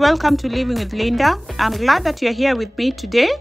welcome to Living with Linda. I'm glad that you're here with me today.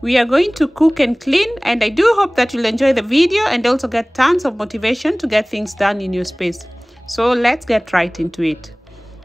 We are going to cook and clean and I do hope that you'll enjoy the video and also get tons of motivation to get things done in your space. So let's get right into it.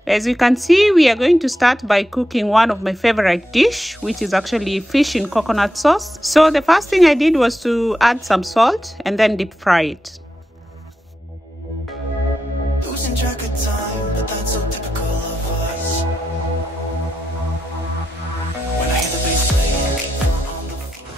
As you can see, we are going to start by cooking one of my favorite dish, which is actually fish in coconut sauce. So the first thing I did was to add some salt and then deep fry it.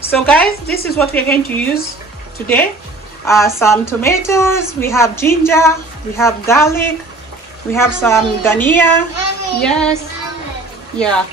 So guys, this is what we're going to use today. Uh, some tomatoes, we have ginger, we have garlic, we have some dania. Yes. Yeah.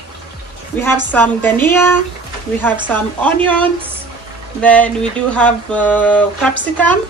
We have some dania, we have some onions, then we do have uh, capsicum.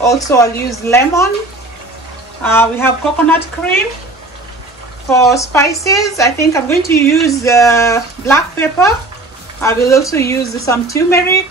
Also, I'll use lemon. Uh, we have coconut cream. For spices, I think I'm going to use uh, black pepper. I will also use some turmeric,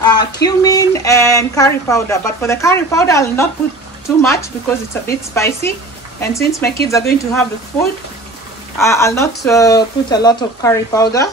uh, cumin, and curry powder. But for the curry powder, I'll not put too much because it's a bit spicy. And since my kids are going to have the food, uh, I'll not uh, put a lot of curry powder.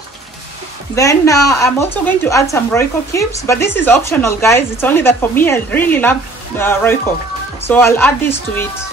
Then uh, I'm also going to add some Royco cubes, but this is optional, guys. It's only that for me, I really love uh, Royco. So I'll add this to it.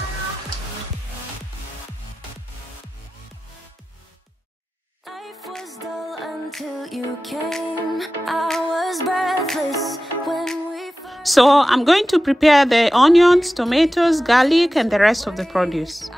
So I'm going to prepare the onions, tomatoes, garlic, and the rest of the produce.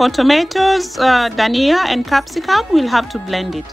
For tomatoes, uh, dania, and capsicum, we'll have to blend it.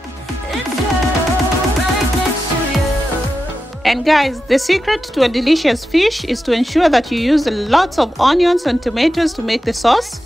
And guys, the secret to a delicious fish is to ensure that you use lots of onions and tomatoes to make the sauce.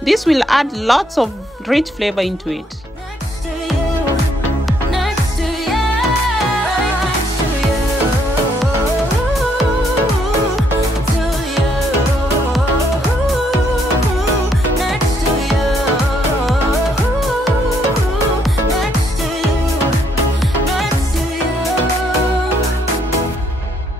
This will add lots of rich flavor into it.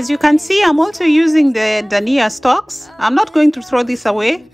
As you can see, I'm also using the dania stalks. I'm not going to throw this away.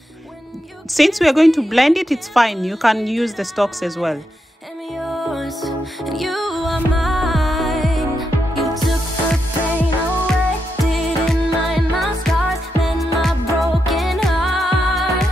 Since we are going to blend it, it's fine. You can use the stalks as well. am yours, and you are mine. You took the pain away, didn't mind my scars, mend my broken heart.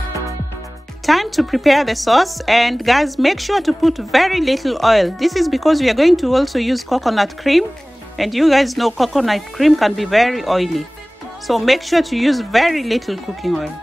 Time to prepare the sauce and guys make sure to put very little oil. This is because we are going to also use coconut cream and you guys know coconut cream can be very oily. So make sure to use very little cooking oil.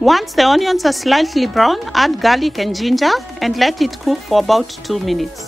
Once the onions are slightly brown, add garlic and ginger and let it cook for about 2 minutes.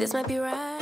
This might be right.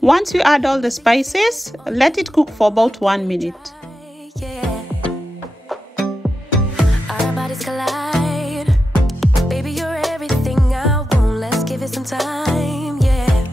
Once you add all the spices, let it cook for about 1 minute. Yeah. Our bodies collide. Baby, you're everything I want. Let's give it some time. Yeah.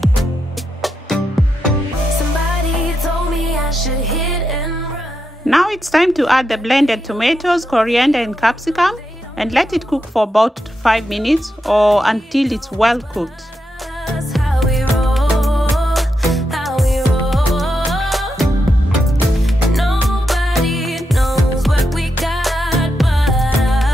Somebody told me I should hit and run. Now it's time to add the blended tomatoes, coriander and capsicum and let it cook for about 5 minutes or until it's well cooked.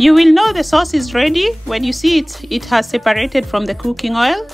You will know the sauce is ready when you see it, it has separated from the cooking oil.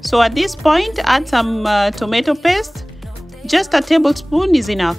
So at this point, add some uh, tomato paste. Just a tablespoon is enough.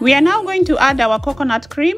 We are now going to add our coconut cream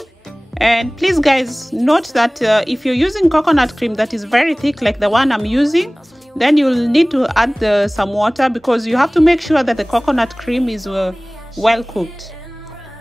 and please guys note that uh, if you're using coconut cream that is very thick like the one I'm using then you'll need to add uh, some water because you have to make sure that the coconut cream is uh, well cooked.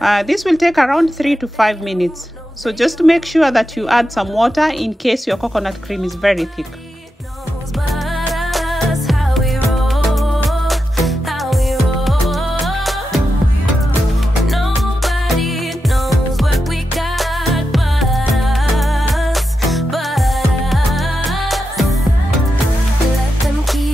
Uh, this will take around 3 to 5 minutes. So just make sure that you add some water in case your coconut cream is very thick.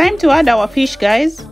Time to add our fish guys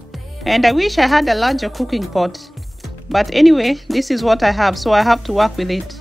and I wish I had a larger cooking pot but anyway this is what I have so I have to work with it.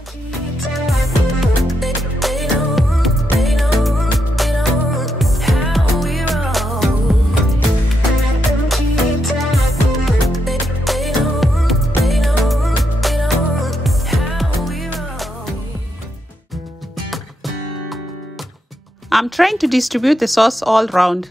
I'm trying to distribute the sauce all round.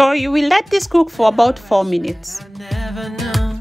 So you will let this cook for about 4 minutes. I never knew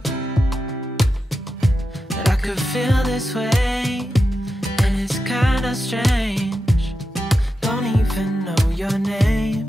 that I could feel this way, and it's kinda strange. Don't even know your name.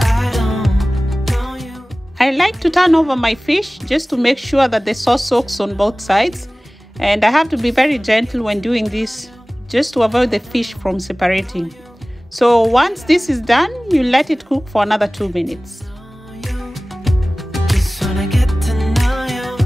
I don't know you. I like to turn over my fish just to make sure that the sauce soaks on both sides and I have to be very gentle when doing this just to avoid the fish from separating. So once this is done, you let it cook for another 2 minutes. Just wanna get to know you.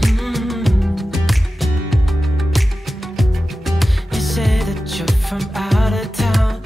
Mm. You say that you're from out of town.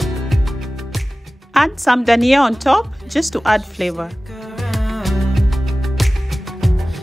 Add some dania on top just to add flavor.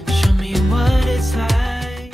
Show me what it's like.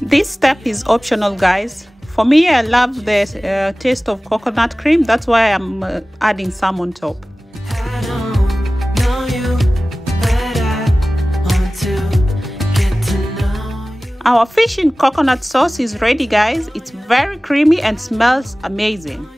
This step is optional guys. For me, I love the uh, taste of coconut cream. That's why I'm uh, adding some on top. I don't know you, but I want to get to know you. Our fish in coconut sauce is ready guys. It's very creamy and smells amazing.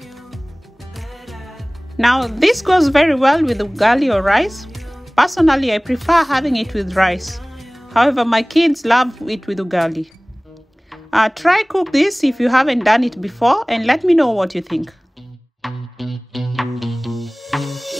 Now this goes very well with ugali or rice. Personally, I prefer having it with rice. However, my kids love it with ugali. Uh, try cook this if you haven't done it before and let me know what you think.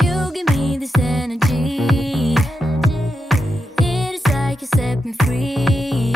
You give me this energy. It is like you set me free.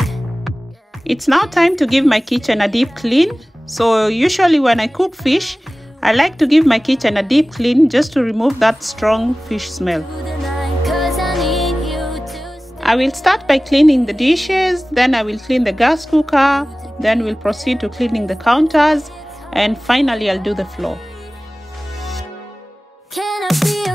It's now time to give my kitchen a deep clean. So usually when I cook fish, I like to give my kitchen a deep clean just to remove that strong fish smell. Through the night, 'cause I need you to stay. I will start by cleaning the dishes, then I will clean the gas cooker, then we'll proceed to cleaning the counters, and finally I'll do the floor.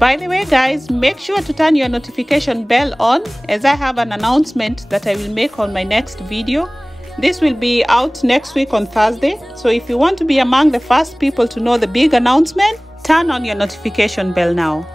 By the way, guys, make sure to turn your notification bell on as I have an announcement that I will make on my next video. This will be out next week on Thursday. So if you want to be among the first people to know the big announcement, turn on your notification bell now.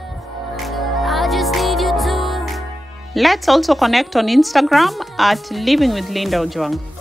I just need you to Let's also connect on Instagram at Living with Linda Ojwang.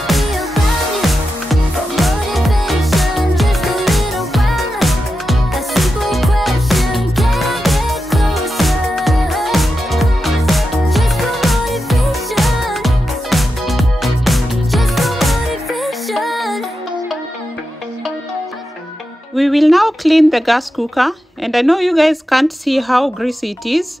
Cleaned the gas cooker and I know you guys can't see how greasy it is.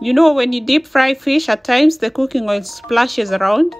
You know when you deep fry fish at times the cooking oil splashes around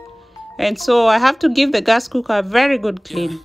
and so I have to give the gas cooker a very good clean.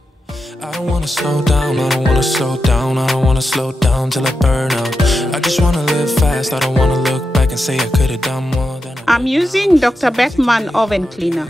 I don't wanna slow down, I don't wanna slow down, I don't wanna slow down till I burn out. I just wanna live fast, I don't wanna look back and say I could've done more than I I'm using Dr. Beckmann oven cleaner.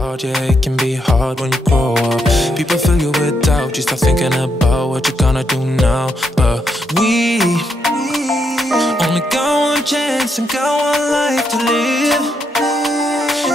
Hard, yeah, it can be hard when you grow up. People fill you with doubt, you start thinking about what you're gonna do now. But we only got one chance and got one life to live.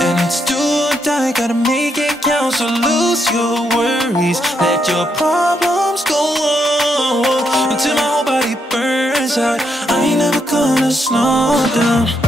And it's do or die, gotta make it count. So lose your worries, let your problems go on until my whole body burns out. I ain't never gonna slow down.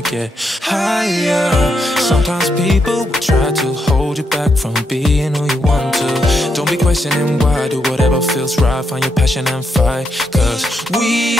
Wanna get higher. Sometimes people will try to hold you back from being who you want to. Don't be questioning why, do whatever feels right, find your passion and fight. Cause we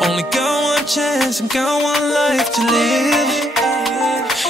only got one chance and got one life to live.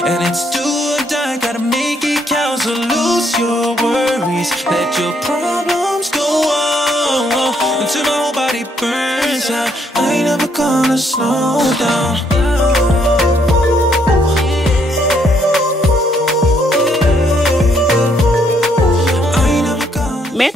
And it's do or die, gotta make it count. So lose your worries, let your problems go on until my whole body burns out. I ain't never gonna slow down.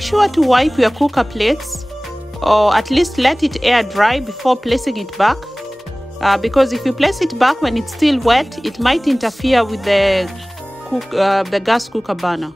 Sure to wipe your cooker plates or at least let it air dry before placing it back. Uh, because if you place it back when it's still wet, it might interfere with the cook, uh, the gas cooker burner.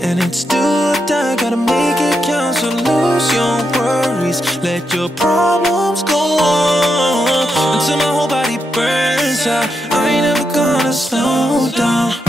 And it's do or gotta make it count. So lose your worries, let your problems go on until my whole body burns out. I ain't never gonna slow down.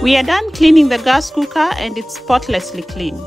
We are done cleaning the gas cooker and it's spotlessly clean.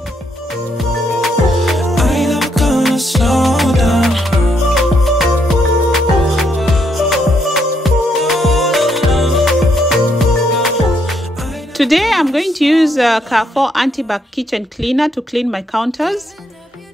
Today I'm going to use uh, Carrefour Antibac Kitchen Cleaner to clean my counters.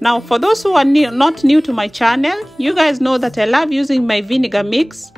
Now for those who are new, not new to my channel, you guys know that I love using my vinegar mix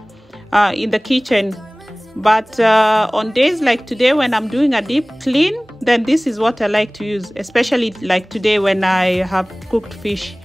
uh, in the kitchen. But uh, on days like today when I'm doing a deep clean, then this is what I like to use, especially like today when I have cooked fish.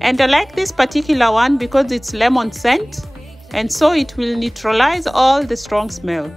And I like this particular one because it's lemon scent and so it will neutralize all the strong smell.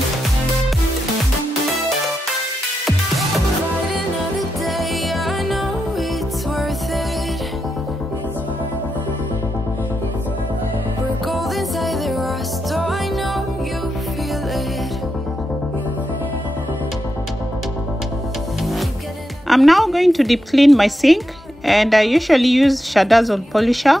I'm now going to deep clean my sink and I usually use Shadazzle Polisher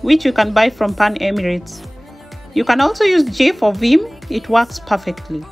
which you can buy from Pan Emirates. You can also use Jif or Vim, it works perfectly.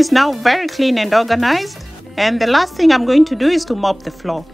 Is now very clean and organized. And the last thing I'm going to do is to mop the floor.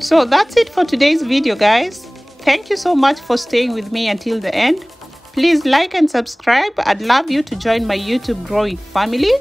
So that's it for today's video guys. Thank you so much for staying with me until the end. Please like and subscribe. I'd love you to join my YouTube growing family.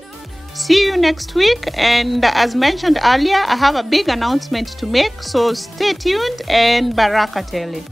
See you next week and as mentioned earlier, I have a big announcement to make so stay tuned and Baraka Tele.